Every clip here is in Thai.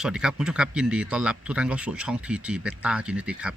สวัสดีครับ คุณผู้ชมครับ ยินดีต้อนรับทุกท่านเข้าสู่ช่อง TG Beta Genetic ครับ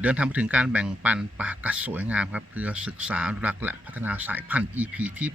เดินทางมาถึงการแบ่งปันปลากัดสวยงามครับ เพื่อศึกษาอนุรักษ์และพัฒนาสายพันธุ์ EP ที่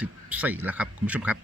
84 แล้วครับ คุณผู้ชมครับ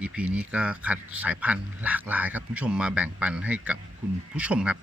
EP นี้ก็คัดสายพันธุ์หลากหลายครับ คุณผู้ชมมาแบ่งปันให้กับคุณผู้ชมครับ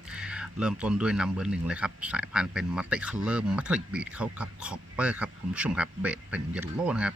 เริ่มต้นด้วยนัมเบอร์หนึ่งเลยครับ สายพันธุ์เป็นมัตติคัลเลอร์มัตติกบีดเขากับคอปเปอร์ครับคุณผู้ชมครับเบสเป็นเยลโล่นะครับ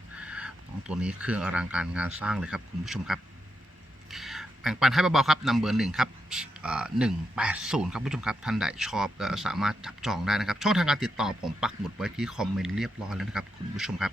ของตัวนี้เครื่องอลังการงานสร้างเลยครับคุณผู้ชมครับ แบ่งปันให้เบาๆครับนัมเบอร์หนึ่งครับหนึ่งแปดศูนย์ครับผู้ชมครับท่านใดชอบก็สามารถจับจองได้นะครับ ช่องทางการติดต่อผมปักหมุดไว้ที่คอมเมนต์เรียบร้อยแล้วนะครับ คุณผู้ชมครับ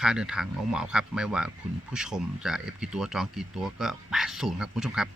ค่าเดินทางเหมาครับ ไม่ว่าคุณผู้ชมจะเอฟกี่ตัวจองกี่ตัวก็แปดศูนย์ครับคุณผู้ชมครับ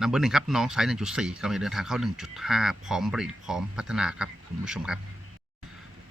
นัมเบอร์หนึ่งครับน้องไซส์หนึ่งจุดสี่กำลังเดินทางเข้าหนึ่งจุดห้าพร้อมบริดพร้อมพัฒนาครับคุณผู้ชมครับ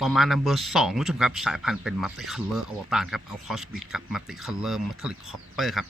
ต่อมานัมเบอร์สองผู้ชมครับ สายพันธุ์เป็นมัตติคัลเลอร์อวตารครับเอาคอสบิดกับมัตติคัลเลอร์มัทลิกคอปเปอร์ครับ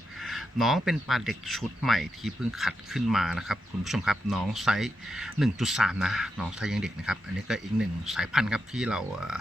น้องเป็นปลาเด็กชุดใหม่ที่เพิ่งขัดขึ้นมานะครับ คุณผู้ชมครับ น้องไซส์1.3 นะ น้องไซส์ยังเด็กนะครับ อันนี้ก็อีกหนึ่งสายพันธุ์ครับที่เราเอา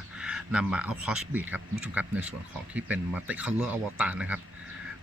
นำมาเอาคอสบิดครับคุณผู้ชมครับในส่วนของที่เป็นมัตติคัลเลอร์อวตารนะครับ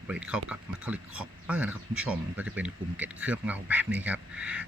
เบรดเข้ากับมัทลิกคอปเปอร์นะครับคุณผู้ชมก็จะเป็นกลุ่มเกล็ดเคลือบเงาแบบนี้ครับ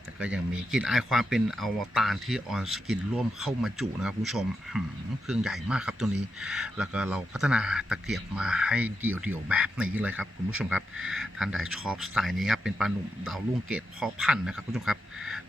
แต่ก็ยังมีกลิ่นอายความเป็นอวตารที่ออนสกินร่วมเข้ามาจุนะครับคุณผู้ชมเครื่องใหญ่มากครับตัวนี้ แล้วก็เราพัฒนาตะเกียบมาให้เดี่ยวๆแบบนี้เลยครับคุณผู้ชมครับท่านใดชอบสไตล์นี้ครับเป็นปลาหนุ่มดาวรุ่งเกตพอพันธุ์นะครับคุณผู้ชมครับ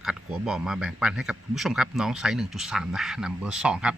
ขัดหัวบ่อมาแบ่งปันให้กับคุณผู้ชมครับ น้องไซส์1.3 นะนัมเบอร์2ครับ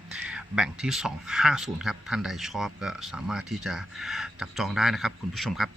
แบ่งที่ 250 ครับ ท่านใดชอบก็สามารถที่จะจับจองได้นะครับ คุณผู้ชมครับ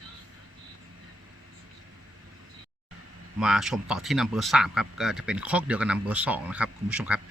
มาชมต่อที่นัมเบอร์สามครับก็จะเป็นคอกเดียวกับนัมเบอร์สองนะครับคุณผู้ชมครับ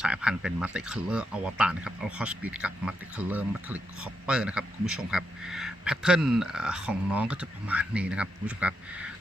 สายพันธุ์เป็นมัตติคัลเลอร์อวตารนะครับอัลคอสปีดกับมัตติคัลเลอร์มัทลิกคอปเปอร์นะครับคุณผู้ชมครับแพทเทิร์นของน้องก็จะประมาณนี้นะครับคุณผู้ชมครับ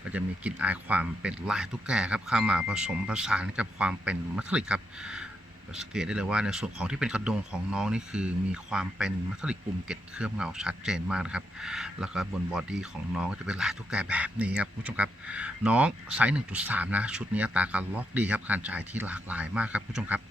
ก็จะมีกลิ่นอายความเป็นลายตุ๊กแกครับเข้ามาผสมผสานกับความเป็นมัทลิกครับ สังเกตได้เลยว่าในส่วนของที่เป็นกระดงของน้องนี่คือ มีความเป็นมัทลิกปุ่มเกล็ดเคลือบเงาชัดเจนมากนะครับ แล้วก็บนบอดี้ของน้องก็จะเป็นลายตุ๊กแกแบบนี้ครับคุณผู้ชมครับ น้องไซส์ 1.3 นะ ชุดนี้อัตราการล็อกดีครับ การจ่ายที่หลากหลายมากครับคุณผู้ชมครับ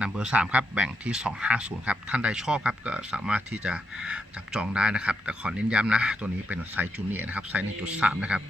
นัมเบอร์สามครับ แบ่งที่ 250 ครับ ท่านใดชอบครับ ก็สามารถที่จะจับจองได้นะครับ แต่ขอเน้นย้ำนะ ตัวนี้เป็นไซส์จูเนียร์นะครับ ไซส์ 1.3 นะครับ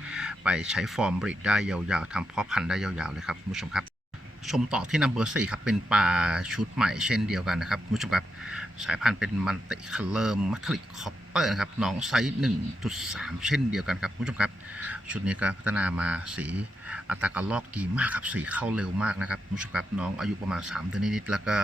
ไปใช้ฟอร์มบริดได้ยาวๆทำเพาะพันธุ์ได้ยาวๆเลยครับคุณผู้ชมครับ ชมต่อที่นัมเบอร์สี่ครับเป็นปลาชุดใหม่เช่นเดียวกันนะครับคุณผู้ชมครับสายพันธุ์เป็นมันติคัลเลอร์มัทลิกคอปเปอร์นะครับน้องไซส์1.3 เช่นเดียวกันครับคุณผู้ชมครับชุดนี้ก็พัฒนามาสีอัตราการลอกดีมากครับสีเข้าเร็วมากนะครับคุณผู้ชมครับน้องอายุประมาณ 3 เดือนนิดๆแล้วก็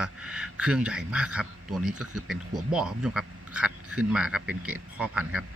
เครื่องใหญ่มากครับตัวนี้ก็คือเป็นหัวบ่อครับคุณผู้ชมครับคัดขึ้นมาครับเป็นเกรดพ่อพันธุ์ครับ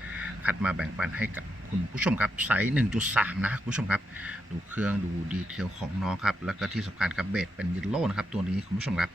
คัดมาแบ่งปันให้กับ คุณผู้ชมครับไซส์1.3 นะคุณผู้ชมครับ ดูเครื่องดูดีเทลของน้องครับ แล้วก็ที่สำคัญครับเบสเป็นยินโล่นะครับ ตัวนี้คุณผู้ชมครับ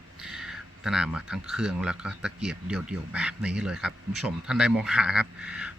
พัฒนามาทั้งเครื่องแล้วก็ตะเกียบเดี่ยวๆแบบนี้เลยครับคุณผู้ชมท่านใดมองหาครับ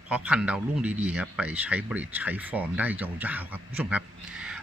เพราะพันดาวรุ่งดีๆครับไปใช้บริดใช้ฟอร์มได้ยาวๆครับคุณผู้ชมครับ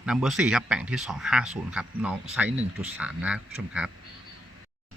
นัมเบอร์สี่ครับแบ่งที่ 250 ครับน้องไซส์1.3 นะคุณผู้ชมครับ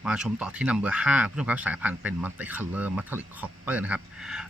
มาชมต่อที่นัมเบอร์ห้าผู้ชมครับสายพันธุ์เป็นมัลติคัลเลอร์มัทลิกคอปเปอร์นะครับ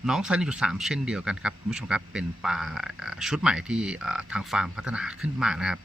น้องไซส์1.3 เช่นเดียวกันครับคุณผู้ชมครับเป็นปลาชุดใหม่ที่ทางฟาร์มพัฒนาขึ้นมานะครับ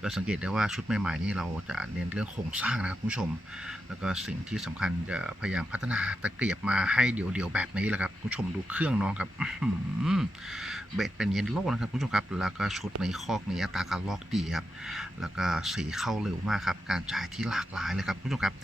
ก็สังเกตได้ว่าชุดใหม่ๆนี้เราจะเน้นเรื่องโครงสร้างนะครับคุณผู้ชม แล้วก็สิ่งที่สำคัญจะพยายามพัฒนาตะเกียบมาให้เดี่ยวๆแบบนี้แหละครับคุณผู้ชมดูเครื่องน้องครับ เบสเป็นเยนโล่นะครับคุณผู้ชมครับ แล้วก็ชุดในคอกนี้อัตราการล็อกดีครับ แล้วก็สีเข้าเร็วมากครับ การจ่ายที่หลากหลายเลยครับคุณผู้ชมครับ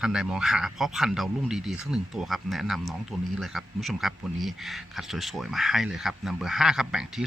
ท่านใดมองหาเพาะพันธุ์ดาวรุ่งดีๆสักหนึ่งตัวครับแนะนำน้องตัวนี้เลยครับคุณผู้ชมครับวันนี้คัดสวยๆมาให้เลยครับนัมเบอร์ห้าครับแบ่งที่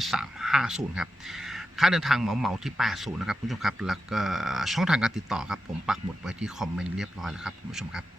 350ครับค่าเดินทางเหมาๆที่ 80 นะครับคุณผู้ชมครับ แล้วก็ช่องทางการติดต่อครับ ผมปักหมุดไว้ที่คอมเมนต์เรียบร้อยแล้วครับคุณผู้ชมครับ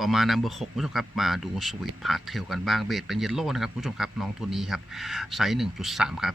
ต่อมานัมเบอร์หกคุณผู้ชมครับมาดูสวีทพาร์ทเทลกันบ้างเบสเป็นเยลโล่นะครับคุณผู้ชมครับน้องตัวนี้ครับไซส์1.3ครับ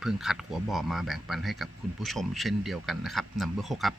เพิ่งคัดหัวบ่อมาแบ่งปันให้กับคุณผู้ชมเช่นเดียวกันนะครับนัมเบอร์หกครับ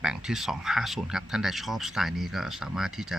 แบ่งที่250ครับท่านใดชอบสไตล์นี้ก็สามารถที่จะ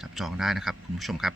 จับจองได้นะครับคุณผู้ชมครับ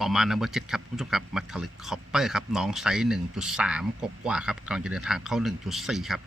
ต่อมา number 7ครับคุณผู้ชมครับมาทลิกคอปเปอร์ครับน้องไซส์1.3กว่าครับกำลังจะเดินทางเข้า1.4ครับ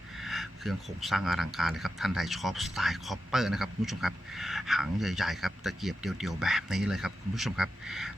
เครื่องโครงสร้างอลังการเลยครับ ท่านใดชอบสไตล์คอปเปอร์นะครับคุณผู้ชมครับ หางใหญ่ๆครับตะเกียบเดียวๆแบบนี้เลยครับคุณผู้ชมครับ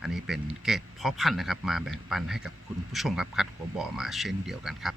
อันนี้เป็นเกรดเพาะพันธุ์นะครับ มาแบ่งปันให้กับคุณผู้ชมครับคัดหัวบ่อมาเช่นเดียวกันครับ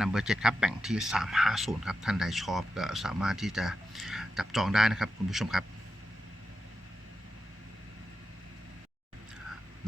number 7ครับแบ่งที่ 350ครับท่านใดชอบก็สามารถที่จะจับจองได้นะครับคุณผู้ชมครับ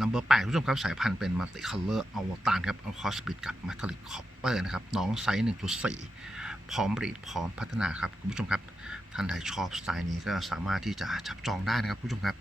นัมเบอร์แปดคุณผู้ชมครับสายพันธุ์เป็นมัลติคัลเลอร์อวตารครับเอาคอสบิดกับมัทลิกคอปเปอร์นะครับ น้องไซส์1.4 พร้อมบรีดพร้อมพัฒนาครับคุณผู้ชมครับ ท่านใดชอบสไตล์นี้ก็สามารถที่จะจับจองได้นะครับคุณผู้ชมครับ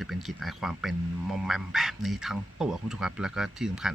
จะเป็นกลิ่นอายความเป็นมอมแมมแบบนี้ทั้งตัวคุณผู้ชมครับ แล้วก็ที่สำคัญ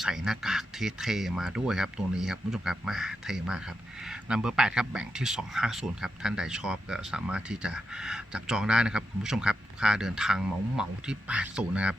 ใส่หน้ากากเท่ๆมาด้วยครับ ตัวนี้ครับคุณผู้ชมครับมาเท่มากครับนัมเบอร์แ8ครับแบ่งที่ 250ครับท่านใดชอบก็สามารถที่จะจับจองได้นะครับคุณผู้ชมครับ ค่าเดินทางเหมาเหมาที่ 80 นะครับ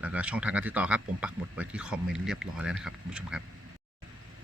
แล้วก็ช่องทางการติดต่อครับ ผมปักหมุดไว้ที่คอมเมนต์เรียบร้อยแล้วนะครับคุณผู้ชมครับ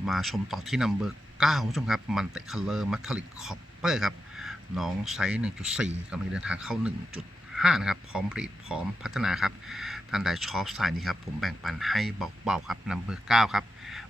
มาชมต่อที่นัมเบอร์ 9คุณผู้ชมครับมันเต c คัลเลอร์มัทลิกคอปเปอร์ครับ น้องไซส์1.4กำลังเดินทางเข้า 1.5 นะครับ พร้อมผลิตพร้อมพัฒนาครับ ท่านใดชอบสายนี้ครับ ผมแบ่งปันให้เบาๆครับนัมเบอร์9ครับ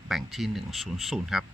แบ่งที่ 100 ครับ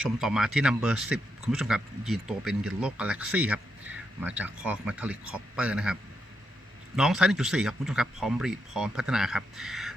ชมต่อมาที่นัมเบอร์10 คุณผู้ชมครับยีนตัวเป็น Yellow Galaxy ครับ มาจากคอกมัทลิกคอปเปอร์นะครับ น้องไซส์1.4 ครับคุณผู้ชมครับ พร้อมบรีดพร้อมพัฒนาครับ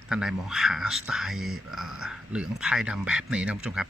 ท่านใดมองหาสไตล์เหลืองพายดำแบบนี้นะคุณผู้ชมครับ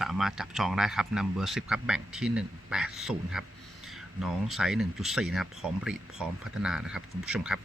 สามารถจับจองได้ครับนัมเบอร์10ครับแบ่งที่ 180 ครับ น้องไซส์1.4 นะครับ พร้อมบรีดพร้อมพัฒนานะครับคุณผู้ชมครับ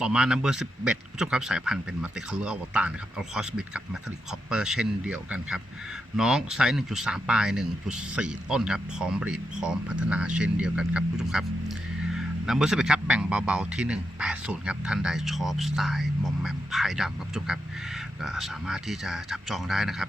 ต่อมา number 11ผู้ชมครับสายพันธุ์เป็นมัลติคัลเลอร์อวตารนะครับเอาคอสบิดกับ m e t a l l i c copper เช่นเดียวกันครับ น้องไซส์ 1.3 ปลาย 1.4 ต้นครับ พร้อมบรีดพร้อมพัฒนาเช่นเดียวกันครับผู้ชมครับ number 11ครับแบ่งเบาๆที่ 180 ครับท่านใดชอบสไตล์มอมแมมพายดำครับผู้ชมครับก็สามารถที่จะจับจองได้นะครับ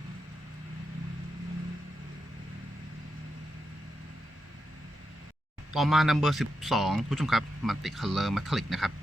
ต่อมา number 12 ผู้ชมครับ มัลติคัลเลอร์มัทลิกนะครับ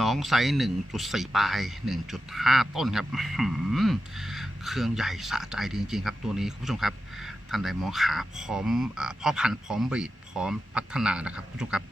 น้องไซส์1.4ปลาย1.5ต้นครับอื้อหือเครื่องใหญ่สะใจดีจริง ๆ ครับ ตัวนี้คุณผู้ชมครับท่านใดมองหาพร้อมอพ่อพันธุ์พร้อมบรีดพร้อมพัฒนานะครับคุณผู้ชมครับ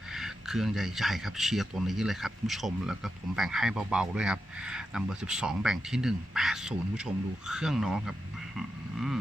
เครื่องใหญ่ๆครับเชียร์ตัวนี้เลยครับคุณผู้ชมแล้วก็ผมแบ่งให้เบาๆด้วยครับนัมเบอร์12แบ่งที่180ผู้ชมดูเครื่องน้องครับอื้อหือ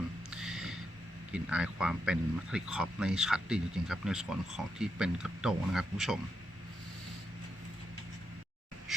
กลิ่นอายความเป็นมัทริคอปในชัดดีจริงๆครับ ในส่วนของที่เป็นกระโดงนะครับคุณผู้ชม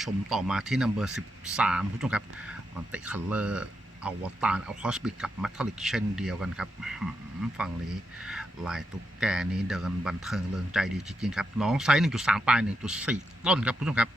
ชมต่อมาที่ number 13คุณผู้ชมครับมันเตะคัลเลอร์เอาวตารเอาคอสบิกกับมัทลิกเช่นเดียวกันครับฝั่งนี้ ลายตุ๊กแกนี้เดินบันเทิงเริงใจดีจริงๆครับ น้องไซส์ 1.3 ปลาย 1.4 ต้นครับคุณผู้ชมครับ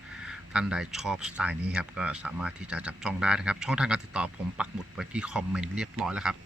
ท่านใดชอบสไตล์นี้ครับ ก็สามารถที่จะจับจองได้นะครับ ช่องทางการติดต่อผมปักหมุดไว้ที่คอมเมนต์เรียบร้อยแล้วครับ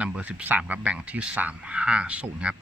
number 13 ครับแบ่งที่ 350 ครับ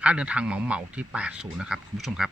ค่าเดินทางเหมาๆที่ 80 นะครับ คุณผู้ชมครับ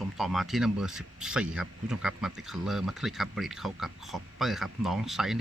ชมต่อมาที่ number 14 ครับ คุณผู้ชมครับมัลติคัลเลอร์มัทลิกครับบรีดเข้ากับคอปเปอร์ครับ น้องไซส์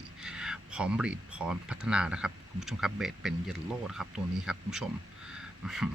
1.4 พร้อมบรีดพร้อมพัฒนานะครับ คุณผู้ชมครับเบสเป็นเยลโล่นะครับ ตัวนี้ครับ คุณผู้ชม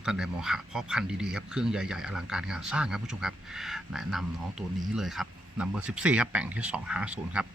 ท่านใดมองหาพ่อพันธุ์ดีๆครับ เครื่องใหญ่ๆ อลังการงานสร้างครับคุณผู้ชมครับ แนะนำน้องตัวนี้เลยครับ number 14 ครับแบ่งที่ 250 ครับ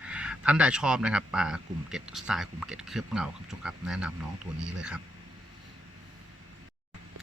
ท่านใดชอบนะครับป่ากลุ่มเก็ตสไตล์กลุ่มเก็ตเคลือบเงาครับคุณผู้ชมครับ แนะนำน้องตัวนี้เลยครับ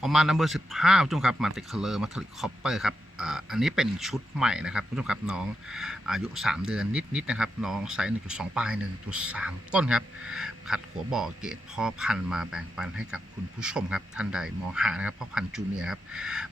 ออกมา number 15คุณผู้ชมครับมันติคัลเลอร์มัทลิกคอปเปอร์ครับ อันนี้เป็นชุดใหม่นะครับคุณผู้ชมครับน้องอายุ 3 เดือนนิดๆนะครับ น้องไซส์1.2 ปลาย 1.3 ต้นครับ ขัดหัวบ่อเกตพ่อพันธุ์มาแบ่งปันให้กับคุณผู้ชมครับ ท่านใดมองหานะครับพ่อพันธุ์จูเนียร์ครับ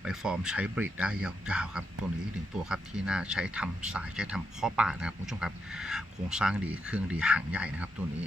ไปฟอร์มใช้บริดได้ยาวๆครับ ตัวนี้หนึ่งตัวครับที่น่าใช้ทำสายใช้ทำพ่อป่านะครับคุณผู้ชมครับโครงสร้างดีเครื่องดีหางใหญ่นะครับตัวนี้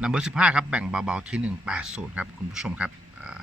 number 15ครับแบ่งเบาๆที่180ครับคุณผู้ชมครับอ่า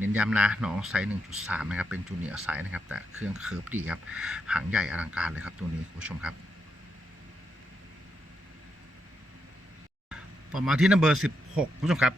เน้นย้ำนะน้องไซส์1.3 นะครับ เป็นจูเนียร์ไซส์นะครับ แต่เครื่องเคิร์ฟดีครับ หางใหญ่อลังการเลยครับ ตัวนี้คุณผู้ชมครับ ต่อมาที่ number 16คุณผู้ชมครับ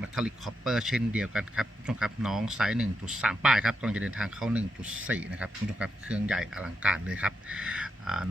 มัทลิกคอปเปอร์เช่นเดียวกันครับคุณผู้ชมครับน้องไซส์1.3 ป้ายครับกำลังจะเดินทางเข้า 1.4 นะครับคุณผู้ชมครับ เครื่องใหญ่อลังการเลยครับ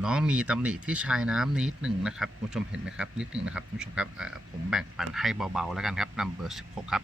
น้องมีตำหนิที่ชายน้ำนิดหนึ่งนะครับคุณผู้ชมเห็นไหมครับนิดหนึ่งนะครับคุณผู้ชมครับผมแบ่งปันให้เบาๆแล้วกันครับนัมเบอร์16ครับ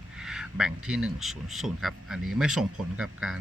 แบ่งที่100ครับอันนี้ไม่ส่งผลกับการ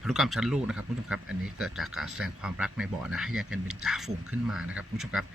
พันธุกรรมชั้นลูกนะครับคุณผู้ชมครับอันนี้เกิดจากการแสดงความรักในบ่อนะให้แยกกันเป็นจ่าฝูงขึ้นมานะครับคุณผู้ชมครับ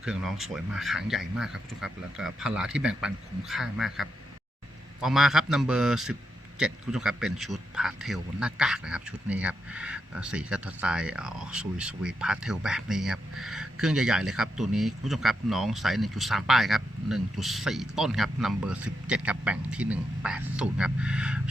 เครื่องน้องสวยมากหางใหญ่มากครับคุณผู้ชมครับแล้วก็พลาที่แบ่งปันคุ้มค่ามากครับต่อมาครับนัมเบอร์ 7คุณผู้ชมครับเป็นชุดพาสเทลหน้ากากนะครับ ชุดนี้ครับสีก็สไตล์ออกสวีสวีพาสเทลแบบนี้ครับเครื่องใหญ่ ๆ เลยครับ ตัวนี้คุณผู้ชมครับน้องไซส์1.3 ป้ายครับ 1.4 ต้นครับนัมเบอร์ 17ครับแบ่งที่ 180ครับ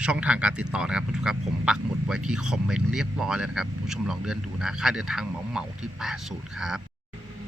ช่องทางการติดต่อนะครับคุณผู้ชมครับผมปักหมุดไว้ที่คอมเมนต์เรียบร้อยเลยนะครับคุณผู้ชมลองเลื่อนดูนะค่าเดินทางเหมาๆที่ 80 ครับ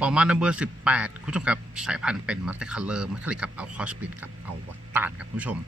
ต่อมา number 18 คุณผู้ชมครับสายพันธุ์เป็นมัตเตคัลเลอร์มัตลิกกับเอาคอสปิดกับเอาวัตตานครับคุณผู้ชม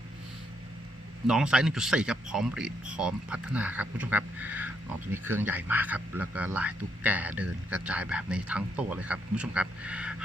น้องไซส์1.4ครับพร้อมบรีดพร้อมพัฒนาครับคุณผู้ชมครับน้องตัวนี้เครื่องใหญ่มากครับ แล้วก็ลายตุ๊กแกเดินกระจายแบบในทั้งตัวเลยครับคุณผู้ชมครับ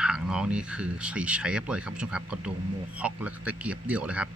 หางน้องนี่คือสีเชฟเลยครับคุณผู้ชมครับกระโดงโมฮอคแล้วก็ตะเกียบเดี่ยวเลยครับ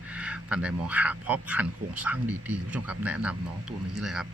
ท่านใดมองหาเพาะพันธุ์โครงสร้างดีๆคุณผู้ชมครับ แนะนำน้องตัวนี้เลยครับ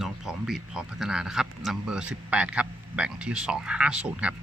น้องพร้อมบีดพร้อมพัฒนานะครับนัมเบอร์ 18 ครับ แบ่งที่ 250 ครับ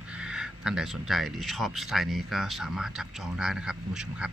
ท่านใดสนใจหรือชอบสไตล์นี้ก็สามารถจับจองได้นะครับคุณผู้ชมครับ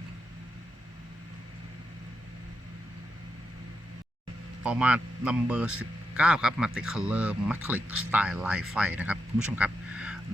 ต่อมานัมเบอร์19 ครับมัตติคัลเลอร์มัทลิกสไตล์ลายไฟนะครับ คุณผู้ชมครับ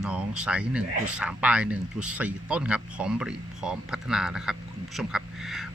น้องไซส์1.3 ปลาย 1.4 ต้นครับ พร้อมบริพร้อมพัฒนานะครับ คุณผู้ชมครับ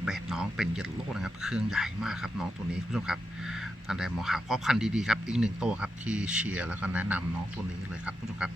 แบตน้องเป็นเยลโล่นะครับ เครื่องใหญ่มากครับ น้องตัวนี้คุณผู้ชมครับ ท่านใดมองหาพ่อพันธุ์ดีๆครับอีกหนึ่งตัวครับที่เชียร์แล้วก็แนะนำน้องตัวนี้เลยครับคุณผู้ชมครับ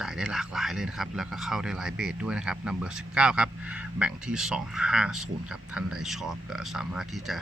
จ่ายได้หลากหลายเลยนะครับแล้วก็เข้าได้หลายเบสด้วยนะครับนัมเบอร์19ครับแบ่งที่250ครับท่านใดชอบก็สามารถที่จะ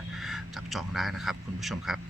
จับจองได้นะครับ คุณผู้ชมครับ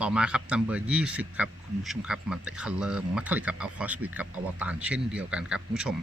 ต่อมาครับนัมเบอร์20ครับ คุณผู้ชมครับ มันเตะคัลเลอร์มัทลิกกับอัลคอสบิดกับอวตารเช่นเดียวกันครับ คุณผู้ชม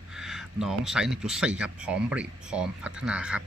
น้องไซส์1.4ครับ พร้อมบริพร้อมพัฒนาครับ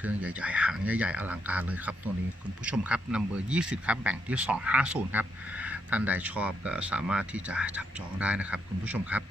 เครื่องใหญ่ๆหางใหญ่ๆอลังการเลยครับตัวนี้คุณผู้ชมครับนัมเบอร์20 ครับ แบ่งที่ 250 ครับ ท่านใดชอบก็สามารถที่จะจับจองได้นะครับ คุณผู้ชมครับ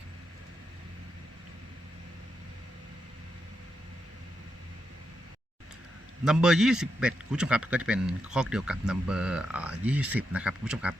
นัมเบอร์21คุณผู้ชมครับก็จะเป็นข้อเดียวกับนัมเบอร์20นะครับคุณผู้ชมครับ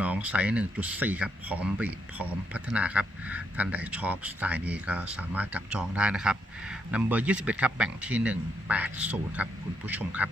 น้องไซส์1.4ครับพร้อมบีดพร้อมพัฒนาครับท่านใดชอบสไตล์นี้ก็สามารถจับจองได้นะครับนัมเบอร์21ครับแบ่งที่180ครับคุณผู้ชมครับ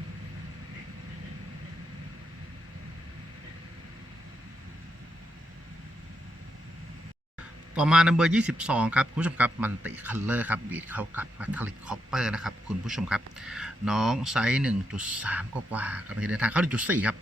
ต่อมานัมเบอร์22 ครับ คุณผู้ชมครับมันติคัลเลอร์ครับบีดเข้ากับมัทลิกคอปเปอร์นะครับ คุณผู้ชมครับ น้องไซส์ 1.3กว่ากำลังจะเดินทางเข้า1.4 ครับ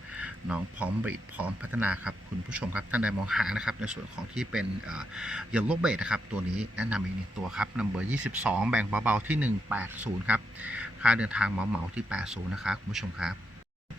น้องพร้อมบีดพร้อมพัฒนาครับ คุณผู้ชมครับ ท่านใดมองหานะครับ ในส่วนของที่เป็นเยลโล่เบดนะครับ ตัวนี้แนะนำอีกหนึ่งตัวครับนัมเบอร์22 แบ่งเบาๆที่ 180 ครับ ค่าเดินทางเหมาๆที่ 80 นะครับคุณผู้ชมครับ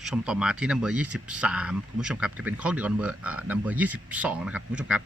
ชมต่อมาที่นัมเบอร์23 คุณผู้ชมครับ จะเป็นข้อเดียวกันเบอร์นัมเบอร์22 นะครับ คุณผู้ชมครับ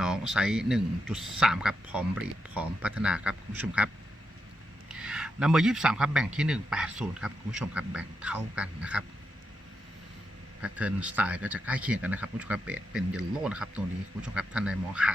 น้องไซส์1.3 ครับพร้อมบรีดพร้อมพัฒนาครับคุณผู้ชมครับนัมเบอร์23ครับแบ่งที่180ครับคุณผู้ชมครับแบ่งเท่ากันนะครับแพทเทิร์นสไตล์ก็จะใกล้เคียงกันนะครับคุณผู้ชมครับเบสเป็นเยลโล่นะครับตัวนี้คุณผู้ชมครับท่านใดมองหา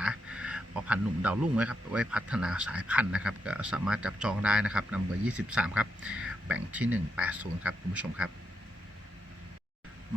พอพันหนุ่มดาวรุ่งไว้ครับไว้พัฒนาสายพันธุ์นะครับก็สามารถจับจองได้นะครับนัมเบอร์23ครับแบ่งที่180ครับคุณผู้ชมครับ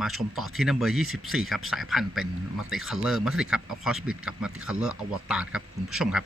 มาชมต่อที่นัมเบอร์24 ครับ สายพันธุ์เป็นมัลติคัลเลอร์มัลติครับเอาคอสบิดกับมัลติคัลเลอร์อวตารครับ คุณผู้ชมครับ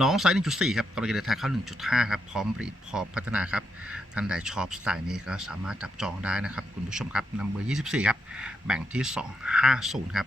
น้องไซส์ 1.4 ครับกำลังจะเดินทางเข้า 1.5 ครับ พร้อมบรีดพร้อมพัฒนาครับ ท่านใดชอบสไตล์นี้ก็สามารถจับจองได้นะครับ คุณผู้ชมครับนัมเบอร์24 ครับ แบ่งที่ 250 ครับ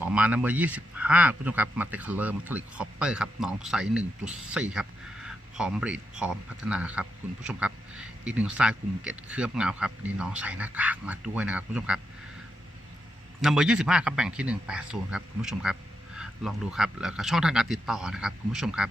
ต่อมานัมเบอร์25คุณผู้ชมครับมัลติคัลเลอร์มัลติคอปเปอร์ครับ น้องไซส์1.4 ครับ พร้อมบริดพร้อมพัฒนาครับคุณผู้ชมครับ อีกหนึ่งสไตล์กลุ่มเก็ตเคลือบเงาครับนี่น้องใส่หน้ากากมาด้วยนะครับคุณผู้ชมครับนัมเบอร์ยี่สิบห้าครับแบ่งที่หนึ่งแปดศูนย์ครับคุณผู้ชมครับลองดูครับแล้วก็ช่องทางการติดต่อนะครับคุณผู้ชมครับ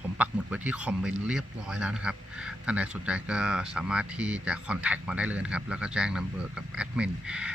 ผมปักหมุดไว้ที่คอมเมนต์เรียบร้อยแล้วนะครับท่านใดสนใจก็สามารถที่จะคอนแทคมาได้เลยครับแล้วก็แจ้งนัมเบอร์กับแอดมิน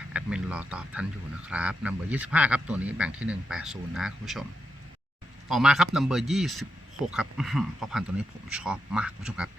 แอดมินรอตอบท่านอยู่นะครับนัมเบอร์25 ครับ ตัวนี้แบ่งที่หนึ่งแปดโซนนะคุณผู้ชม ต่อมาครับนัมเบอร์20 ปกครับพอพันตัวนี้ผมชอบมากคุณผู้ชมครับ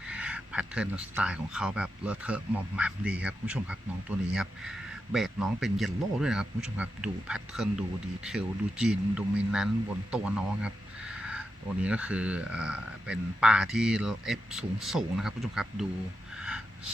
แพทเทิร์นสไตล์ของเขาแบบเลอะเทอะมอมแมมดีครับคุณผู้ชมครับน้องตัวนี้ครับเบสน้องเป็นเยลโล่ด้วยนะครับคุณผู้ชมครับดูแพทเทิร์นดูดีเทลดูจีนดูมินันบนตัวน้องครับตัวนี้ก็คือเป็นปลาที่เอฟสูงสูงนะครับคุณผู้ชมครับดู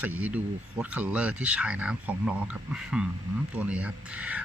สีดูโค้ดคัลเลอร์ที่ชายน้ำของน้องครับตัวนี้ครับ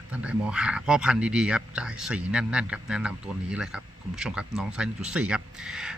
ท่านใดมองหาพ่อพันธุ์ดีๆครับจ่ายสีแน่นๆครับแนะนำตัวนี้เลยครับคุณผู้ชมครับน้องไซส์จุดสี่ครับ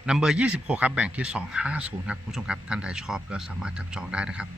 นัมเบอร์ยี่สิบหกครับแบ่งที่สองห้าศูนย์ครับคุณผู้ชมครับท่านใดชอบก็สามารถจับจองได้นะครับ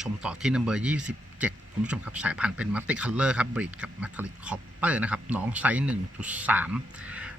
ชมต่อที่นัมเบอร์ยี่สิบเจ็ดคุณผู้ชมครับสายพันธุ์เป็นมัลติคัลเลอร์ครับบรีดกับมัทลิกคอปเปอร์นะครับน้องไซส์หนึ่งจุดสาม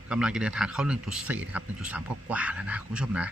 กำลังจะเดินทางเข้า 1.4 นะครับ 1.3กว่าแล้วนะ คุณผู้ชมนะ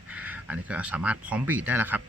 อันนี้ก็สามารถพร้อมบีดได้แล้วครับ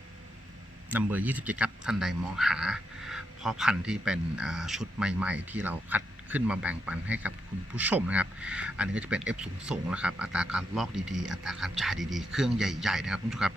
นัมเบอร์27ครับท่านใดมองหาเพ่อพันธุ์ที่เป็นชุดใหม่ ๆ ที่เราคัดขึ้นมาแบ่งปันให้กับคุณผู้ชมนะครับ อันนี้ก็จะเป็น F สูงสูงนะครับ อัตราการลอกดีๆ อัตราการจ่ายดีๆ เครื่องใหญ่ๆ นะครับคุณผู้ชมครับ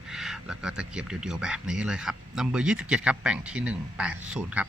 แล้วก็ตะเกียบเดียวๆ แบบนี้เลยครับนัมเบอร์27 ครับ แบ่งที่ 180 ครับ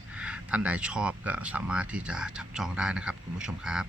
ท่านใดชอบก็สามารถที่จะจับจองได้นะครับคุณผู้ชมครับ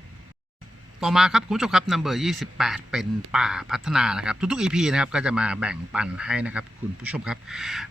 ต่อมาครับคุณผู้ชมครับนัมเบอร์28 เป็นป่าพัฒนานะครับ ทุกๆ EP นะครับก็จะมาแบ่งปันให้นะครับคุณผู้ชมครับ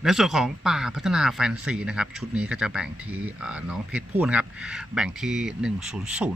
ในส่วนของป่าพัฒนาแฟนซีนะครับชุดนี้ก็จะแบ่งที่น้องเพชรพูนะครับแบ่งที่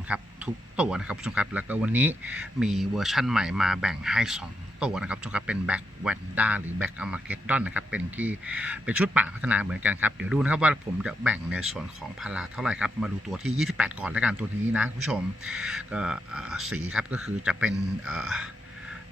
100 ครับ ทุกตัวนะครับคุณผู้ชมครับ แล้วก็วันนี้มีเวอร์ชั่นใหม่มาแบ่งให้ 2 ตัวนะครับคุณผู้ชมครับเป็นแบ็กแวนด้าหรือแบ็กอมาเกดดอนนะครับเป็นที่เป็นชุดป่าพัฒนาเหมือนกันครับ เดี๋ยวดูนะครับว่าผมจะแบ่งในส่วนของพาราเท่าไหร่ครับ มาดูตัวที่ 28 ก่อนแล้วกันตัวนี้นะคุณผู้ชมก็สีครับก็คือจะเป็น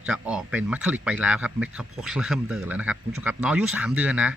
จะออกเป็นมัทลิกไปแล้วครับเม็ดข้าวโพดเริ่มเดินแล้วนะครับคุณผู้ชมครับน้องอายุ 3 เดือนนะ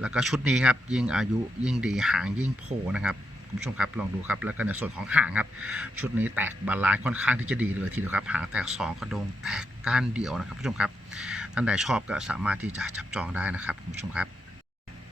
แล้วก็ชุดนี้ครับยิ่งอายุยิ่งดีหางยิ่งโผล่นะครับ คุณผู้ชมครับลองดูครับแล้วก็ในส่วนของหางครับ ชุดนี้แตกบาลานซ์ค่อนข้างที่จะดีเลยทีเดียวครับ หางแตก 2 กระดงแตกก้านเดียวนะครับคุณผู้ชมครับท่านใดชอบก็สามารถที่จะจับจองได้นะครับคุณผู้ชมครับ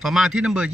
ต่อมาที่นัมเบอร์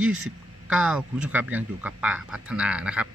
29 คุณผู้ชมครับยังอยู่กับป่าพัฒนานะครับ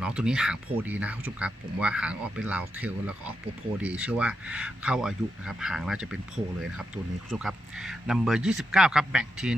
น้องตัวนี้หางโพดีนะคุณผู้ชมครับ ผมว่าหางออกเป็นลาวเทลแล้วก็ออกโพโพดี เชื่อว่าเข้าอายุนะครับหางน่าจะเป็นโพเลยนะครับตัวนี้คุณผู้ชมครับนัมเบอร์29ครับแบ่งที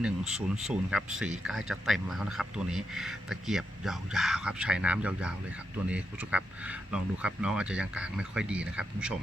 100ครับสีใกล้จะเต็มแล้วนะครับ ตัวนี้ตะเกียบยาวๆครับใช้น้ำยาวๆเลยครับตัวนี้คุณผู้ชมครับลองดูครับน้องอาจจะยังกลางไม่ค่อยดีนะครับคุณผู้ชม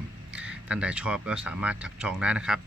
ท่านใดชอบก็สามารถจับจองได้นะครับ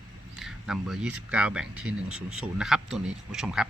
นัมเบอร์29แบ่งที่100นะครับตัวนี้คุณผู้ชมครับ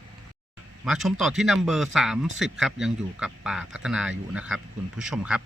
มาชมต่อที่นัมเบอร์30 ครับ ยังอยู่กับป่าพัฒนาอยู่นะครับ คุณผู้ชมครับ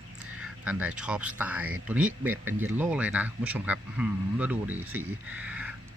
ท่านใดชอบสไตล์ ตัวนี้เบสเป็นเยลโล่เลยนะ คุณผู้ชมครับอื้อหือแล้วดูดิสี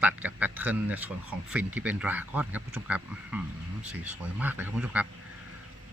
ตัดกับแพทเทิร์นในส่วนของฟินที่เป็นดราก้อนครับผู้ชมครับอื้อหือสีสวยมากเลยครับคุณผู้ชมครับ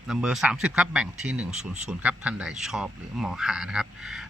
นัมเบอร์30ครับแบ่งที่100ครับท่านใดชอบหรือมองหานะครับ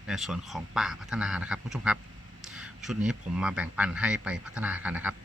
ในส่วนของป่าพัฒนานะครับผู้ชมครับ ชุดนี้ผมมาแบ่งปันให้ไปพัฒนากันนะครับ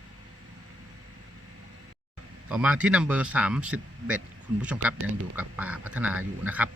ต่อมาที่นัมเบอร์สามสิบเบ็ดคุณผู้ชมครับยังอยู่กับป่าพัฒนาอยู่นะครับ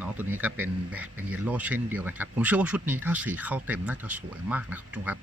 น้องตัวนี้ก็เป็นแบกเป็นเยลโล่เช่นเดียวกันครับ ผมเชื่อว่าชุดนี้ถ้าสีเข้าเต็มน่าจะสวยมากนะครับคุณผู้ชมครับ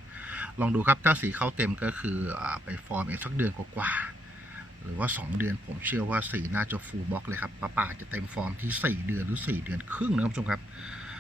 ลองดูครับถ้าสีเข้าเต็มก็คืออไปฟอร์มอีกสักเดือนกว่าๆหรือว่า 2 เดือนผมเชื่อว่าสีน่าจะฟูลบล็อกเลยครับป่าป่าจะเต็มฟอร์มที่ 4 เดือนหรือ 4 เดือนครึ่งนะครับคุณผู้ชมครับ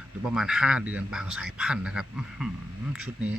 หรือประมาณ 5 เดือนบางสายพันธุ์นะครับชุดนี้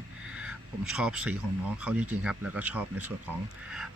ผมชอบสีของน้องเขาจริงๆครับ แล้วก็ชอบในส่วนของ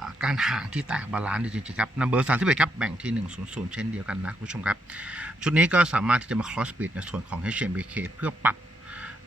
อการห่างที่แตกบาลานซ์จริงๆครับนัมเบอร์สามสิบเอ็ดครับ แบ่งที่ 100 เช่นเดียวกันนะคุณผู้ชมครับ ชุดนี้ก็สามารถที่จะมา cross breed ในส่วนของ HMBK เพื่อปรับ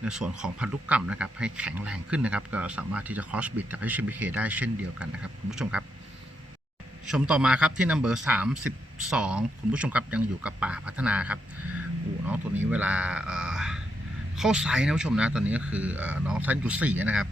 ในส่วนของพันธุกรรมนะครับให้แข็งแรงขึ้นนะครับ ก็สามารถที่จะ cross breed กับ HMBK ได้เช่นเดียวกันนะครับคุณผู้ชมครับ ชมต่อมาครับที่นัมเบอร์32คุณผู้ชมครับยังอยู่กับป่าพัฒนาครับโอ้น้องตัวนี้เวลา เข้าไซส์นะผู้ชมนะตอนนี้ก็คือน้องไซส์จุดสี่นะครับ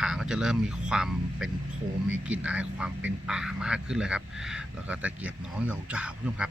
หางก็จะเริ่มมีความเป็นโพมีกลิ่นอายความเป็นป่ามากขึ้นเลยครับ แล้วก็ตะเกียบน้องยาวๆคุณผู้ชมครับ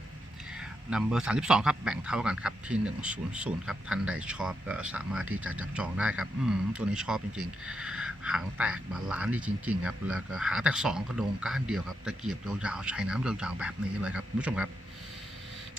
นัมเบอร์32ครับ แบ่งเท่ากันครับ ที่100ครับท่านใดชอบก็สามารถที่จะจับจองได้ครับ อืมตัวนี้ชอบจริง ๆ หางแตกบาลานซ์ดีจริง ๆ ครับ แล้วก็หางแตก2กระโดงก้านเดียวครับ ตะเกียบยาวๆใช้น้ำยาวๆแบบนี้เลยครับคุณผู้ชมครับ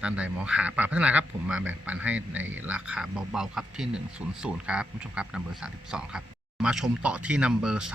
ท่านใดมองหาป่าพัฒนาครับ ผมมาแบ่งปันให้ในราคาเบาๆครับที่ 100 ครับคุณผู้ชมครับนัมเบอร์32 ครับ มาชมต่อที่นัมเบอร์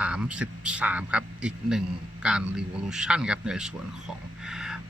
33 ครับ อีกหนึ่งการรีวอลูชันครับในส่วนของ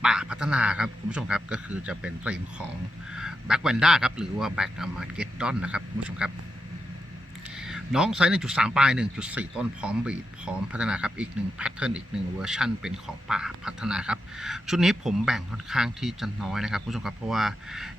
ป่าพัฒนาครับคุณผู้ชมครับก็คือจะเป็นธีมของ Back วนด้าครับหรือว่า Back a m a g e d d o n นะครับคุณผู้ชมครับ น้องไซส์1.3 ปลาย 1.4 ต้นพร้อมบีดพร้อมพัฒนาครับ อีกหนึ่งแพทเทิร์นอีกหนึ่งเวอร์ชันเป็นของป่าพัฒนาครับ ชุดนี้ผมแบ่งค่อนข้างที่จะน้อยนะครับคุณผู้ชมครับ เพราะว่า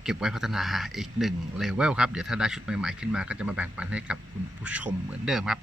เก็บไว้พัฒนาอีกหนึ่งเลเวลครับ เดี๋ยวถ้าได้ชุดใหม่ๆขึ้นมาก็จะมาแบ่งปันให้กับคุณผู้ชมเหมือนเดิมครับ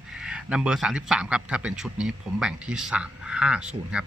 นัมเบอร์ 33 ครับ ถ้าเป็นชุดนี้ผมแบ่งที่ 350 ครับ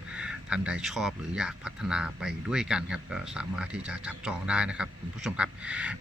านใดชอบหรืออยากพัฒนาไปด้วยกันครับก็สามารถที่จะจับจองได้นะครับคุณผู้ชมครับ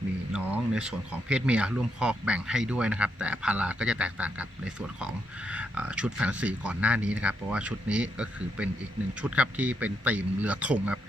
มีน้องในส่วนของเพศเมียร่วมคอกแบ่งให้ด้วยนะครับ แต่พาราก็จะแตกต่างกับในส่วนของอชุดแฟนซีก่อนหน้านี้นะครับ เพราะว่าชุดนี้ก็คือเป็นอีกหนึ่งชุดครับที่เป็นตีมเรือธงครับ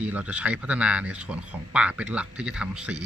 ทีเราจะใช้พัฒนาในส่วนของป่าเป็นหลักที่จะทำสี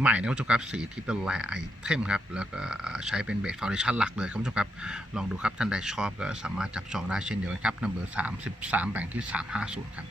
ใหม่ๆนะคุณผู้ชมครับสีที่เป็นแรไอเทมครับแล้วก็ใช้เป็นเบสฟาวเดชั่นหลักเลยครับคุณผู้ชมครับ ลองดูครับท่านใดชอบก็สามารถจับจองได้เช่นเดียวกันครับนัมเบอร์33แบ่งที่350ครับ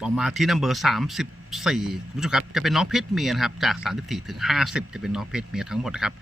ต่อมาที่นัมเบอร์34คุณผู้ชมครับจะเป็นน้องเพชรเมียนะครับจาก 34 ถึง 50 จะเป็นน้องเพชรเมียทั้งหมดนะครับ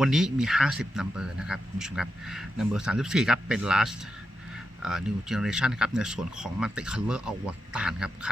วันนี้มี 50นัมเบอร์นะครับคุณผู้ชมครับนัมเบอร์34 ครับเป็น last new generation ครับในส่วนของ multi color avatar ครับขัด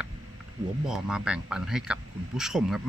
หัวบ่อมาแบ่งปันให้กับคุณผู้ชมครับ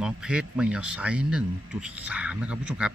น้องเพชรเมียไซส์1.3 นะครับผู้ชมครับ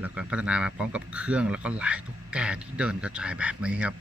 แล้วก็พัฒนามาพร้อมกับเครื่องแล้วก็ลายตุ๊กแกที่เดินกระจายแบบนี้ครับ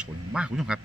สวยมากคุณผู้ชมครับ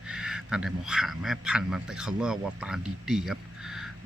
ท่านใดมองหาแม่พันธุ์มันเตคัลเลอร์วอตารดีๆครับ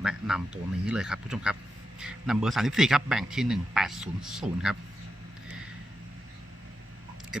แนะนำตัวนี้เลยครับผู้ชมครับนัมเบอร์ 34 ครับ แบ่งที่ 1800 ครับ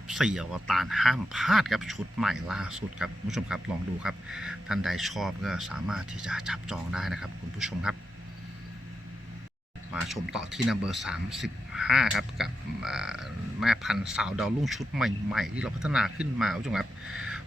F4 อวตารห้ามพลาดครับชุดใหม่ล่าสุดครับคุณผู้ชมครับลองดูครับ ท่านใดชอบก็สามารถที่จะจับจองได้นะครับ คุณผู้ชมครับ มาชมต่อที่นัมเบอร์35 ครับ กับแม่พันธุ์สาวดาวรุ่งชุดใหม่ๆ ที่เราพัฒนาขึ้นมาคุณผู้ชมครับ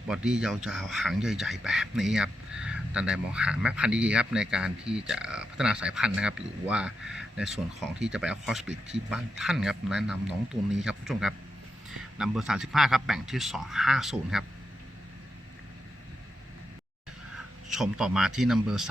บอดี้ยาวๆหางใหญ่ๆแบบนี้ครับท่านใดมองหาแม่พันธุ์ดีๆครับในการที่จะพัฒนาสายพันธุ์นะครับ หรือว่าในส่วนของที่จะไปเอาคอสปิดที่บ้านท่านครับแนะนำน้องตัวนี้ครับคุณผู้ชมครับ นัมเบอร์35ครับแบ่งที่250ครับ ชมต่อมาที่นัมเบอร์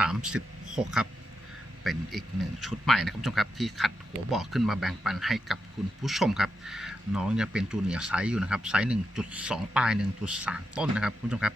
36ครับ เป็นอีกหนึ่งชุดใหม่นะครับคุณผู้ชมครับที่ขัดหัวบอกขึ้นมาแบ่งปันให้กับคุณผู้ชมครับ น้องยังเป็นจูเนียร์ไซส์อยู่นะครับ ไซส์1.2ปลาย1.3ต้นนะครับคุณผู้ชมครับ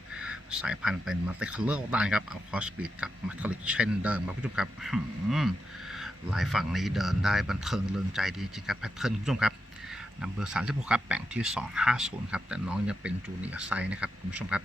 สายพันธุ์เป็นมัลติคัลเลอร์ด้านครับเอาคอสปีดกับมัทลิกเช่นเดิมครับคุณผู้ชมครับหลายฝั่งนี้เดินได้บันเทิงเริงใจดีจริงครับแพทเทิร์นคุณผู้ชมครับ นัมเบอร์36ครับแบ่งที่250ครับ แต่น้องยังเป็นจูเนียร์ไซส์นะครับ คุณผู้ชมครับ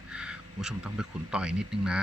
คุณผู้ชมต้องไปขุนต่อยนิดนึงนะ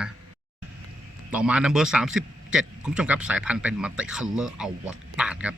ต่อมานัมเบอร์37คุณผู้ชมครับ สายพันธุ์เป็นมัลติคัลเลอร์อวตารครับ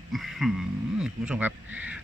คุณผู้ชมครับ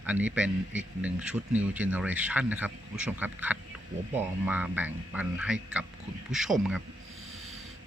อันนี้เป็นอีกหนึ่งชุด New Generation นะครับ คุณผู้ชมครับ คัดหัวบอมาแบ่งปันให้กับคุณผู้ชมครับ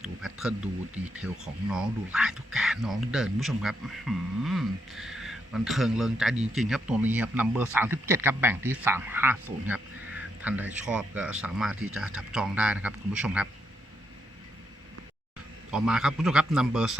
ดูแพทเทิร์นดูดีเทลของน้องดูลายทุกแกน้องเดินคุณผู้ชมครับ มันเทิงเริงใจจริงๆครับตัวนี้ครับนัมเบอร์37ครับแบ่งที่350ครับท่านใดชอบก็สามารถที่จะจับจองได้นะครับคุณผู้ชมครับ ต่อมาครับคุณผู้ชมครับนัมเบอร์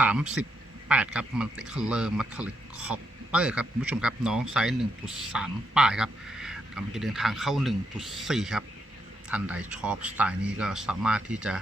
38ครับมันติคัลเลอร์มัทลิกคอปเปอร์ครับคุณผู้ชมครับน้องไซส์1.3ปลายครับกำลังจะเดินทางเข้า1.4ครับท่านใดชอบสไตล์นี้ก็สามารถที่จะ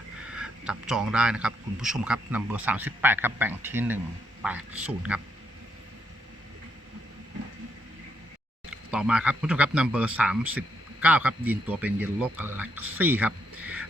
จับจองได้นะครับ คุณผู้ชมครับนัมเบอร์38ครับแบ่งที่180ครับ ต่อมาครับคุณผู้ชมครับนัมเบอร์39ครับยินตัวเป็นเยลโล่กาแล็กซี่ครับ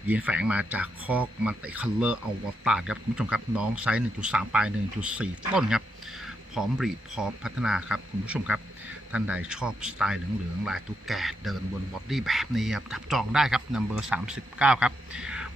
ยินแฝงมาจากคอกมันติคัลเลอร์อวตารครับคุณผู้ชมครับน้องไซส์1.3ปลาย1.4ต้นครับพร้อมบรีดพร้อมพัฒนาครับคุณผู้ชมครับ ท่านใดชอบสไตล์เหลืองๆลายตุ๊กแกเดินบนบอดี้แบบนี้ครับจับจองได้ครับนัมเบอร์39ครับ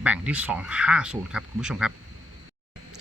แบ่งที่250ครับคุณผู้ชมครับ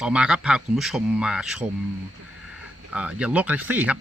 ต่อมาครับพาคุณผู้ชมมาชมเยลโล่กาแล็กซี่ครับ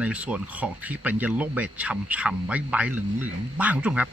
ในส่วนของที่เป็นเยลโล่เบดช่ำๆใบใบเหลืองๆบ้างคุณผู้ชมครับ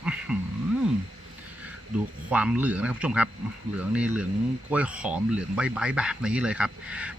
ดูความเหลืองนะครับคุณผู้ชมครับ เหลืองนี่เหลืองกล้วยหอมเหลืองใบใบแบบนี้เลยครับ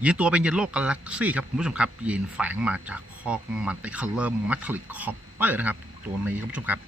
ยีนตัวเป็นเยลโล่กาแล็กซี่ครับคุณผู้ชมครับยีนแฝงมาจากคอกมันติคัลเลอร์มัทลิกคอปเปอร์นะครับ ตัวนี้คุณผู้ชมครับ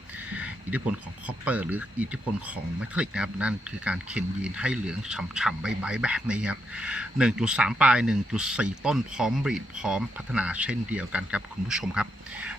อิทธิพลของคอปเปอร์ หรืออิทธิพลของเมทัลลิกนะครับ นั่นคือการเข็นยีนให้เหลืองฉ่ำๆใบๆแบบนี้ครับ 1.3 ปลาย 1.4 ต้นพร้อมบรีดพร้อมพัฒนาเช่นเดียวกันครับคุณผู้ชมครับ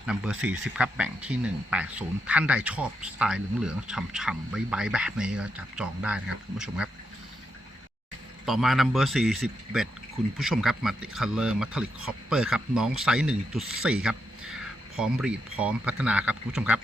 นัมเบอร์40 ครับแบ่งที่ 180 ท่านใดชอบสไตล์เหลืองๆฉ่ำๆใบๆแบบนี้ก็จับจองได้นะครับคุณผู้ชมครับต่อมานัมเบอร์41 คุณผู้ชมครับมัลติคัลเลอร์มัทลิกคอปเปอร์ครับ น้องไซส์1.4 ครับ พร้อมบรีดพร้อมพัฒนาครับ คุณผู้ชมครับ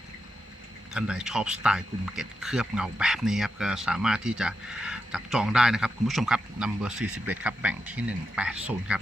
ท่านใดชอบสไตล์กลุ่มเกตเคลือบเงาแบบนี้ครับก็สามารถที่จะจับจองได้นะครับ คุณผู้ชมครับนัมเบอร์41ครับแบ่งที่ 180 ครับ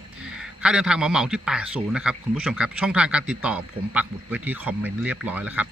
ค่าเดินทางเหมาเหมาที่ 80 นะครับ คุณผู้ชมครับ ช่องทางการติดต่อผมปักหมุดไว้ที่คอมเมนต์เรียบร้อยแล้วครับ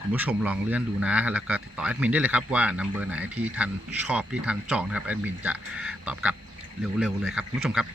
คุณผู้ชมลองเลื่อนดูนะ แล้วก็ติดต่อแอดมินได้เลยครับว่านัมเบอร์ไหนที่ท่านชอบที่ท่านจองนะครับแอดมินจะตอบกลับเร็วๆเลยครับคุณผู้ชมครับ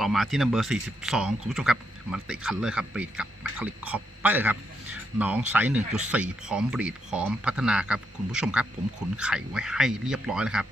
ต่อมาที่นัมเบอร์42 คุณผู้ชมครับมันติคัลเลอร์ครับบรีดกับมัทลิกคอปเปอร์ครับ น้องไซส์ 1.4 พร้อมบรีดพร้อมพัฒนาครับคุณผู้ชมครับ ผมขุนไข่ไว้ให้เรียบร้อยแล้วครับ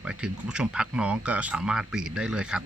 ไปถึงคุณผู้ชมพักน้องก็สามารถบรีดได้เลยครับ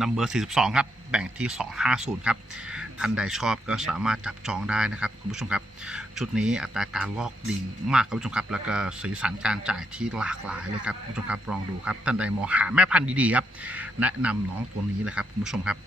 นัมเบอร์ 42 ครับ แบ่งที่ 250 ครับ ท่านใดชอบก็สามารถจับจองได้นะครับ คุณผู้ชมครับ ชุดนี้อัตราการลอกดีมากครับคุณผู้ชมครับ แล้วก็สีสันการจ่ายที่หลากหลายเลยครับคุณผู้ชมครับลองดูครับ ท่านใดมองหาแม่พันธุ์ดีๆครับ แนะนำน้องตัวนี้เลยครับคุณผู้ชมครับ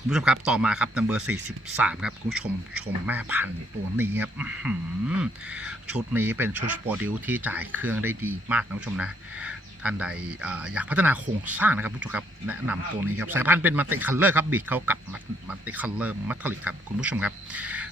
คุณผู้ชมครับต่อมาครับนัมเบอร์43ครับคุณผู้ชมชมแม่พันธุ์ตัวนี้ครับชุดนี้เป็นชุดสปอร์ตดิวที่จ่ายเครื่องได้ดีมากนะคุณผู้ชมนะ ท่านใดอยากพัฒนาโครงสร้างนะครับคุณผู้ชมครับแนะนำตัวนี้ครับสายพันธุ์เป็นมัลติคัลเลอร์ครับบีดเขากับมัลติคัลเลอร์มัทลิกครับคุณผู้ชมครับ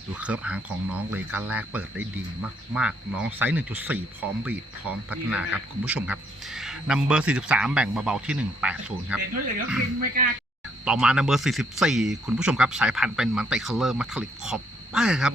ดูเคิร์ฟหางของน้องเลยการแรกเปิดได้ดีมากๆ น้องไซส์1.4พร้อมบีดพร้อมพัฒนาครับคุณผู้ชมครับนัมเบอร์43แบ่งเบาๆที่180ครับเห็นเขาอย่งนี้กินไม่กล้า ต่อมานัมเบอร์44 คุณผู้ชมครับ สายพันธุ์เป็นมันติคัลเลอร์มัทลิกคอปเปอร์ครับ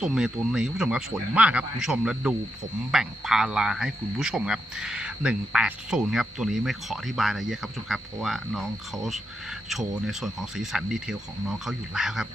ตัวเมย์ตัวนี้คุณผู้ชมครับ สวยมากครับ คุณผู้ชมแล้วดูผมแบ่งพาราให้คุณผู้ชมครับ 180 ครับ ตัวนี้ไม่ขออธิบายอะไรเยอะครับคุณผู้ชมครับ เพราะว่าน้องเขาโชว์ในส่วนของสีสันดีเทลของน้องเขาอยู่แล้วครับ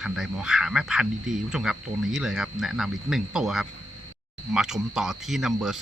ท่านใดมองหาแม่พันธุ์ดีๆคุณผู้ชมครับ ตัวนี้เลยครับ แนะนำอีกหนึ่งตัวครับ มาชมต่อที่นัมเบอร์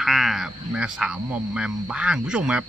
45 แม่สาวมอมแมมบ้างคุณผู้ชมครับ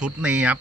ชุดนี้ครับ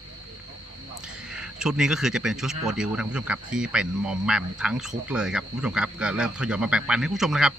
ชุดนี้ก็คือจะเป็นชุดโปรดิวนะคุณผู้ชมครับที่เป็นมอมแมมทั้งชุดเลยครับคุณผู้ชมครับก็เริ่มทยอยมาแบ่งปันให้คุณผู้ชมนะครับ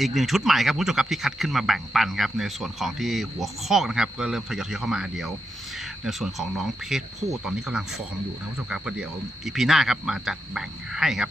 อีกหนึ่งชุดใหม่ครับคุณผู้ชมครับที่คัดขึ้นมาแบ่งปันครับในส่วนของที่หัวข้อกนะครับ ก็เริ่มทยอยทยอยเข้ามาเดี๋ยว ในส่วนของน้องเพศผู้ตอนนี้กำลังฟอร์มอยู่นะคุณผู้ชมครับก็เดี๋ยวอีพีหน้าครับมาจัดแบ่งให้ครับ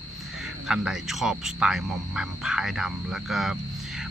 ท่านใดชอบสไตล์มอมแมมพายดำแล้วก็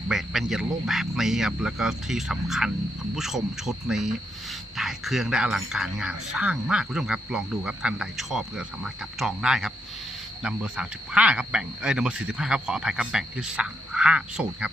เบดเป็นเยลโล่แบบนี้ครับ แล้วก็ที่สำคัญคุณผู้ชมชุดนี้ได้เครื่องได้อลังการงานสร้างมากคุณผู้ชมครับ ลองดูครับท่านใดชอบก็สามารถจับจองได้ครับนัมเบอร์สามสิบห้าครับแบ่งเอ้ยนัมเบอร์สี่สิบห้าครับขออภัยครับแบ่งที่สามห้าโซนครับ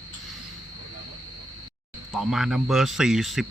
ต่อมานัมเบอร์สี่สิบ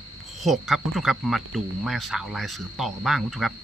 หกครับคุณผู้ชมครับมาดูแม่สาวลายเสือต่อบ้างคุณผู้ชมครับ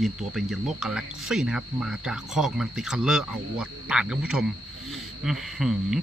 ยินตัวเป็นเยลโล่กาแล็กซี่นะครับ มาจากคอกมันติคัลเลอร์เอาวัตานครับคุณผู้ชม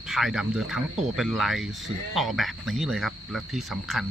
พายดำเดินทั้งตัวเป็นลายเสือต่อแบบนี้เลยครับ และที่สำคัญ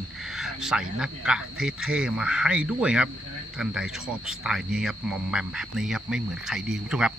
ใส่หน้ากากเท่ๆมาให้ด้วยครับท่านใดชอบสไตล์นี้ครับมอมแมมแบบนี้ครับไม่เหมือนใครดีคุณผู้ชมครับ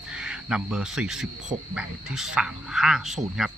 นัมเบอร์ 46 แบ่งที่ 350 ครับ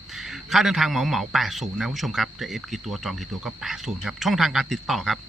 ค่าเดินทางเหมาเหมา80 นะคุณผู้ชมครับ จะเอฟกี่ตัวจองกี่ตัวก็ 80 ครับ ช่องทางการติดต่อครับ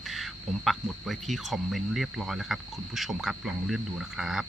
ผมปักหมุดไว้ที่คอมเมนต์เรียบร้อยแล้วครับ คุณผู้ชมครับลองเลื่อนดูนะครับ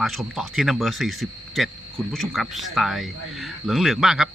มาชมต่อที่นัมเบอร์47 คุณผู้ชมครับ สไตล์เหลืองๆบ้างครับ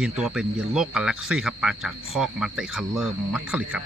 ยินตัวเป็นเยลโล่กาแล็กซี่ครับมาจากคอกมันเตคัลเลอร์มัทลิกครับ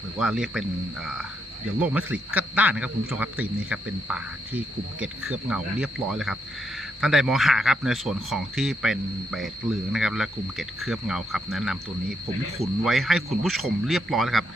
หรือว่าเรียกเป็นเยลโล่มัทลิกก็ได้นะครับ คุณผู้ชมครับตีมนี้ครับ เป็นป่าที่กลุ่มเกตเคลือบเงาเรียบร้อยเลยครับ ท่านใดมองหาครับในส่วนของที่เป็นเบดเหลืองนะครับ และกลุ่มเกตเคลือบเงาครับ แนะนำตัวนี้ผมขุนไว้ให้คุณผู้ชมเรียบร้อยแล้วครับ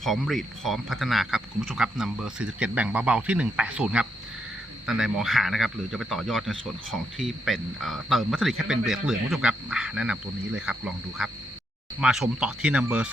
พร้อมรีดพร้อมพัฒนาครับคุณผู้ชมครับนัมเบอร์47 แบ่งเบาๆที่ 180 ครับ ท่านใดมองหานะครับ หรือจะไปต่อยอดในส่วนของที่เป็นเติมวัตถุดิบให้เป็นเบดเหลืองคุณผู้ชมครับแนะนำตัวนี้เลยครับ ลองดูครับ มาชมต่อที่นัมเบอร์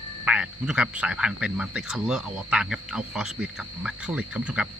48คุณผู้ชมครับ สายพันธุ์เป็นมันติคัลเลอร์อวตารครับ เอาคอสบีดกับมัทลิกครับคุณผู้ชมครับ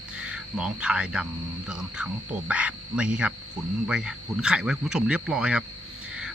น้องพายดำเดินทั้งตัวแบบนี้ครับ ขุนไว้ขุนไข่ไว้คุณผู้ชมเรียบร้อยครับ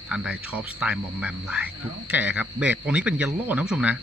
ท่านใดชอบสไตล์มอมแมมลายทุกแก่ครับเบสตัวนี้เป็นเยลโล่นะคุณผู้ชมนะ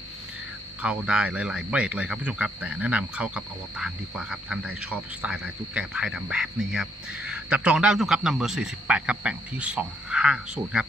เข้าได้หลาย ๆเบสเลยครับผู้ชมครับ แต่แนะนำเข้ากับอวตารดีกว่าครับท่านใดชอบสไตล์ลายตุ๊กแกพายดำแบบนี้ครับจับจองได้ผู้ชมครับนัมเบอร์48ครับแบ่งที่ 250ครับ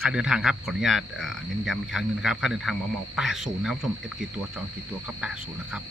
ค่าเดินทางครับขออนุญาตเน้นย้ำอีกครั้งหนึงนะครับค่าเดินทางเหมาเหมา80นะผู้ชมเอฟกี่ตัวจองกี่ตัวก็80นะครับ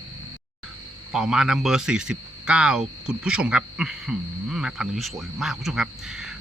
ต่อมานัมเบอร์49 คุณผู้ชมครับแม่พันธุ์นี้สวยมากคุณผู้ชมครับ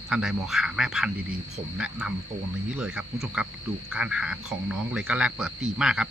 ท่านใดมองหาแม่พันธุ์ดีๆ ผมแนะนำตัวนี้เลยครับคุณผู้ชมครับดูการหาของน้องเลยก็แรกเปิดดีมากครับ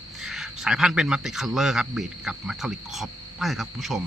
สายพันธุ์เป็นมัลติคัลเลอร์ครับเบดกับมัทลิกคอปเปอร์ครับคุณผู้ชม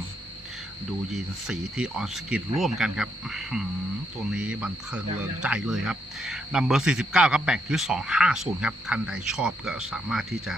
ดูยีนสีที่ออนสกินร่วมกันครับหือตัวนี้บันเทิงเริงใจเลยครับนัมเบอร์ 49 ครับแบ่งที่250 ครับ ท่านใดชอบก็สามารถที่จะ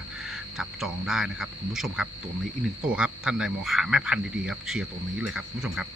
จับจองได้นะครับคุณผู้ชมครับ ตัวนี้อีกหนึ่งตัวครับ ท่านใดมองหาแม่พันธุ์ดีๆครับเชียร์ตัวนี้เลยครับคุณผู้ชมครับ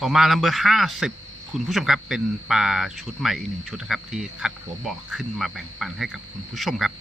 ต่อมานัมเบอร์ 50 คุณผู้ชมครับเป็นปลาชุดใหม่อีกหนึ่งชุดนะครับ ที่คัดหัวบ่อขึ้นมาแบ่งปันให้กับคุณผู้ชมครับ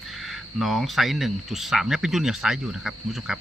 น้องไซส์1.3เนี่ยเป็นจูเนียร์ไซส์อยู่นะครับคุณผู้ชมครับ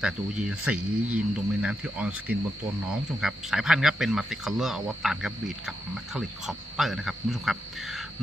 แต่ดูยีนสียีนโดมินันที่ออนสกินบนตัวน้องคุณผู้ชมครับ สายพันธุ์ครับเป็นมัลติคัลเลอร์อวตารครับบีดกับมัทลิกคอปเปอร์นะครับคุณผู้ชมครับ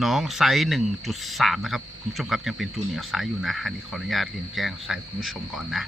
น้องไซส์1.3นะครับคุณผู้ชมครับยังเป็นจูเนียร์ไซส์อยู่นะอันนี้ขออนุญาตเรียนแจ้งไซส์คุณผู้ชมก่อนนะ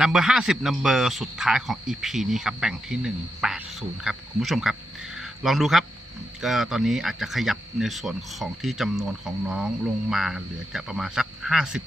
นัมเบอร์50นัมเบอร์สุดท้ายของ EP นี้ครับแบ่งที่180ครับคุณผู้ชมครับ ลองดูครับ ก็ตอนนี้อาจจะขยับในส่วนของที่จำนวนของน้องลงมาเหลือจะประมาณสัก 50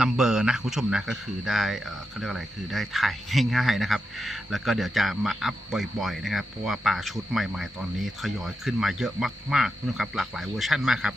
นัมเบอร์นะคุณผู้ชมนะก็คือได้เขาเรียกอะไรคือได้ถ่ายง่ายๆนะครับ แล้วก็เดี๋ยวจะมาอัพบ่อยๆนะครับ เพราะว่าปลาชุดใหม่ๆ ตอนนี้ทยอยขึ้นมาเยอะมากๆนะครับหลากหลายเวอร์ชันมากครับ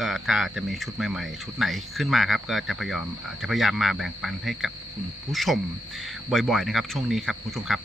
ก็ถ้าจะมีชุดใหม่ๆ ชุดไหนขึ้นมาครับ ก็จะพยายามจะพยายามมาแบ่งปันให้กับคุณผู้ชมบ่อยๆ นะครับ ช่วงนี้ครับคุณผู้ชมครับ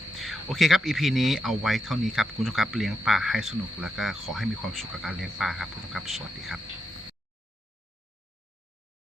โอเคครับ EP นี้เอาไว้เท่านี้ครับคุณผู้ชมครับเลี้ยงปลาให้สนุกแล้วก็ขอให้มีความสุขกับการเลี้ยงปลาครับคุณผู้ชมครับ สวัสดีครับ